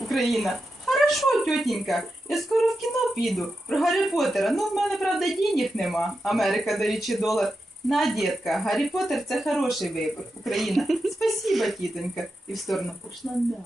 Україна. Хорошо, тетенька, я скоро в кіно піду. Про Гаррі Поттера. Ну, в мене, правда, денег нема. Америка даючи долар. На, дітка, Гаррі Поттер це хороший вибір. Україна. Спасибо, тітонька. І в сторону пошла нахуй.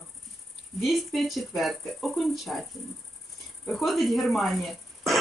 204. Окончательно. Виходить Германія.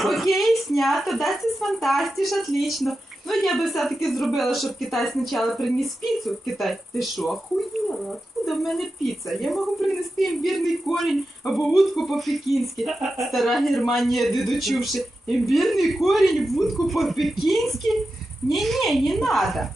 Окей, снято, ist fantastisch, отлично. Ну, я би все-таки зробила, щоб Китай спочатку приніс піцу. Китай, ти що, охуєла? Откуда в мене піца? Я можу принести імбірний корінь або утку по-пекінськи. Стара Германія, дедочувши, імбірний корінь, вудку по-пекінськи? Ні-ні, не надо.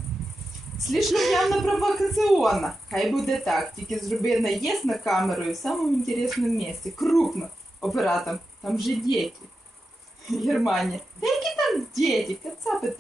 Слишком явно провокаціонно. Хай буде так, тільки зроби наїзд на камеру і в самому інтересному місці. Крупно. Оператор, там же діти. Германія.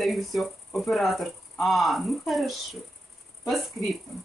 Та й все. Оператор. А, ну хорошо. По скриптам.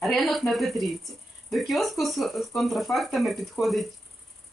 Ринок на Петрівці. До кіоску з, контрафактами підходить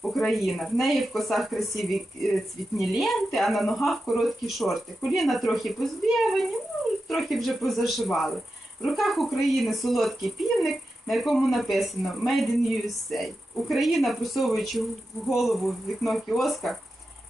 Україна. В неї в косах красиві е, цвітні ленти, а на ногах короткі шорти. Коліна трохи позбівані, ну, трохи вже позашивали. В руках України солодкий півник, на якому написано Made in USA. Україна, просовуючи голову в вікно кіоска,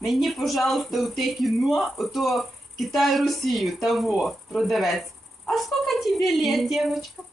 Мені, пожалуйста, у те кіно, ото Китай Росію, того, продавець. А сколько тебе лет, девочка?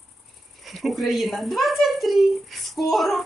Україна. 23. Скоро.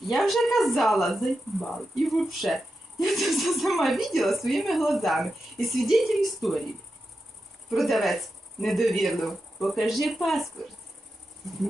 Я вже казала, заїбала. І вообще, я це все сама видела своїми глазами. І свидетель історії. Продавець недовірливо. Покажи паспорт.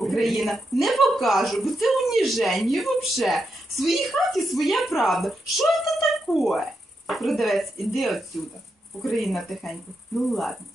Україна. Не покажу, бо це уніження і вообще. В своїй хаті своя правда. Що це таке? Продавець, іди отсюда. Україна тихенько. Ну ладно,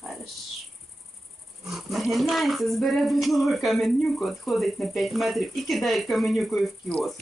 хорошо. Нагинається, збере бідного каменюку, відходить на 5 метрів і кидає каменюкою в кіоск.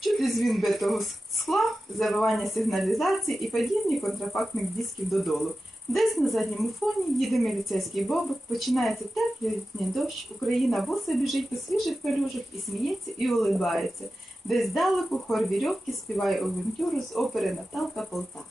Чути звін битого скла, завивання сигналізації і падіння контрафактних дисків додолу. Десь на задньому фоні їде міліцейський бобик, починається теплий літній дощ, Україна боса біжить по свіжих калюжах і сміється, і улибається. Десь здалеку хор вірьовки співає овентюру з опери Наталка Полтавка.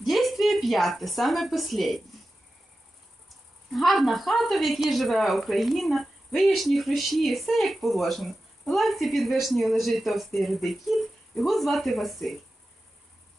Дійствие п'яте, саме последнє. Гарна хата, в якій живе Україна, вишні, хрущі, все як положено. На лавці під вишнею лежить товстий рудий кіт, його звати Василь.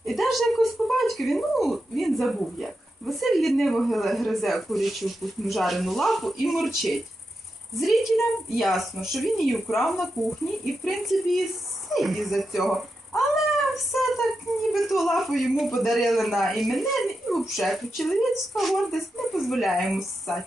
І навіть якось по батькові, ну, він забув як. Василь ліниво гризе курячу вкусну жарену лапу і мурчить. Зрителям ясно, що він її вкрав на кухні і, в принципі, і сидів за цього. Але все так нібито лапу йому подарили на іменини і взагалі чоловічська гордість не дозволяє йому ссати.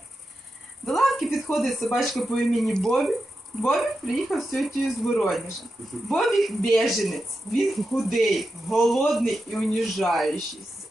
До лавки підходить собачка по імені Бобі. Бобік приїхав сьогодні з Воронежа. Бобік біженець, він худий, голодний і уніжаючийся.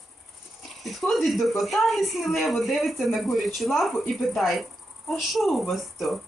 Підходить до кота несміливо, дивиться на курячу лапу і питає: А що у вас то?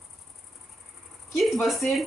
Кіт Василь,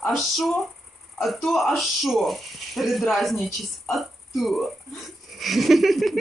а що? А то, а що? Передразнюючись, а то.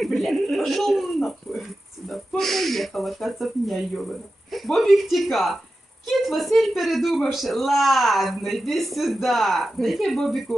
Бля, пошел нахуй отсюда. Понаехала кацапня йобана. Бобік тіка. Кіт Василь, передумавши, ладно, йди сюди. Дає Бобіку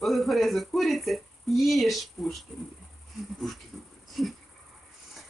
огризу куриці, їж Пушкін. Пушкін.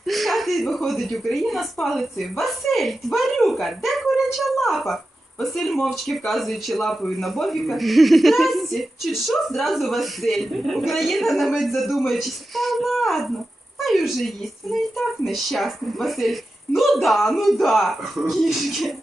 З хати виходить Україна з палицею. Василь, тварюка, де куряча лапа? Василь мовчки вказуючи лапою на Бобіка. Здрасте, чи що зразу Василь? Україна на мить задумуючись, та ладно, хай уже їсть, вона і так нещасна. Василь, ну да, ну да, кішки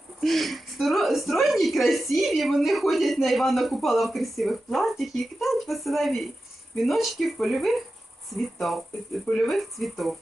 стройні, красиві, вони ходять на Івана Купала в красивих платях і кидають веселеві віночки польових цвітов, е, польових цвітов.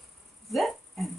The end.